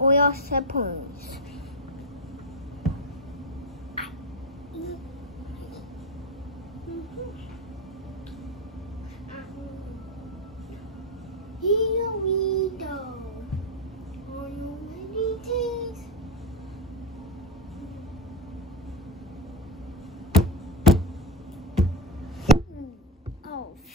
oil samples.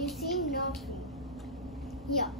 You seem naughty. Yeah.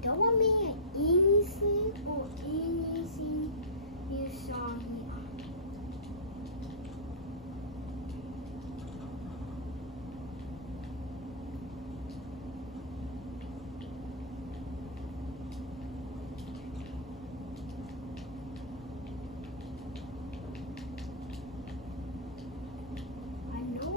Don't want me anything or anything you saw me.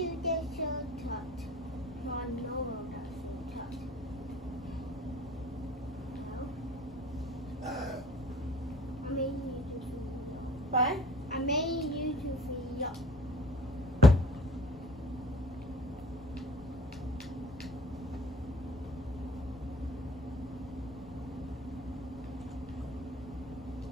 do they show taught Von Novo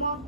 some of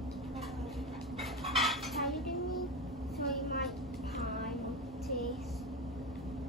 me, so you might pie taste.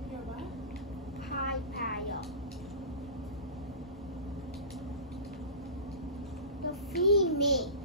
Your what? Pie pie. The female.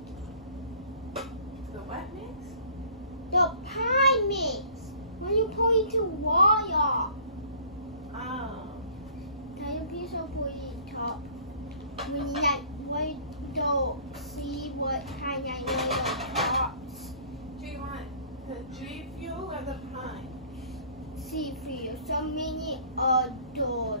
You. So many adore.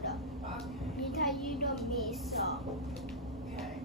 Okay. You don't miss up. Okay.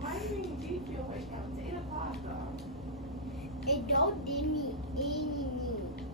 Why are you eating G fuel right? It's 8 o'clock though. It don't give me anything.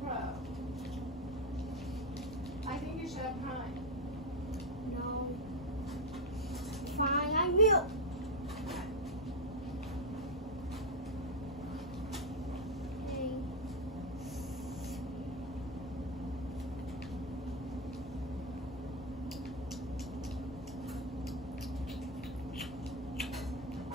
Bro. I think you should have pine. No. Fine, I will. Okay.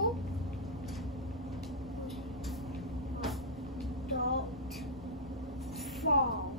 Oh. Don't fall.